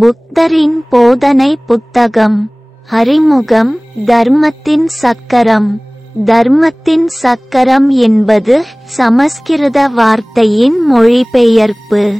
புத்தரின் போதனை புத்தகம் அறிமுகம் தர்மத்தின் சக்கரம். தர்மத்தின் சக்கரம் என்பது சமஸ்கிருத வார்த்தையின் மொழிபெயர்ப்பு.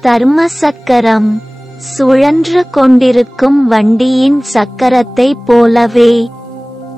தர்ம சக்கரம் சுழன்று கொண்டிருக்கும் வண்டியின் சக்கரத்தை போலவே.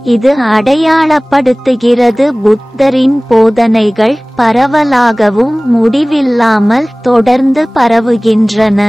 இது அடையாளப்படுத்துகிறது புத்தரின் போதனைகள் பரவலாகவும் முடிவில்லாமல் தொடர்ந்து பரவுகின்றன.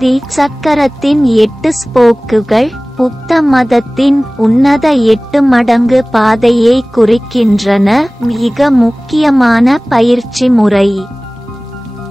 தீச்சக்கரத்தின் எட்டு ஸ்போக்குகள் புத்த மதத்தின் உன்னத எட்டு மடங்கு பாதையை குறிக்கின்றன. மிக முக்கியமான பயிற்சி முறை.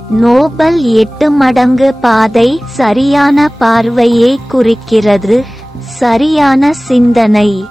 நோபல் எட்டு மடங்கு பாதை சரியான பார்வையை குறிக்கிறது. சரியான சிந்தனை.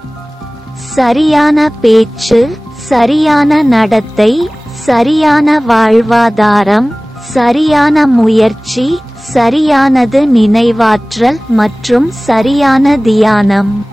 சரியான பேச்சு சரியான நடத்தை சரியான வாழ்வாதாரம் சரியான முயற்சி சரியானது நினைவாற்றல் மற்றும் சரியான தியானம்.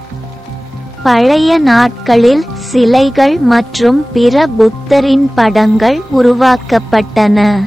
பழைய நாட்களில் சிலைகள் மற்றும் பிற புத்தரின் படங்கள் உருவாக்கப்பட்டன.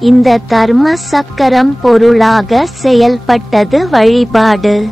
இந்த தர்ம சக்கரம் பொருளாக செயல்பட்டது வழிபாடு.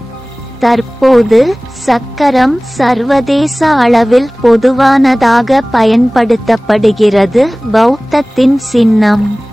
தற்போது சக்கரம் சர்வதேச அளவில் பொதுவானதாக பயன்படுத்தப்படுகிறது பௌத்தத்தின் சின்னம்.